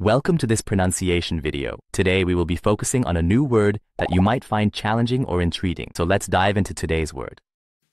Welcome to this pronunciation video. Today we will be focusing on a new word that you might find challenging or intriguing. So let's dive into today's word.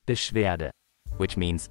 Beschwerde, which means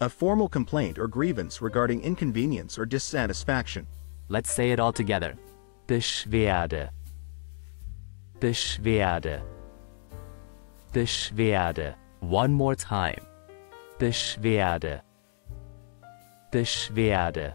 A formal complaint or grievance regarding inconvenience or dissatisfaction. Let's say it all together. Beschwerde. Beschwerde. Beschwerde. One more time. Beschwerde. Beschwerde.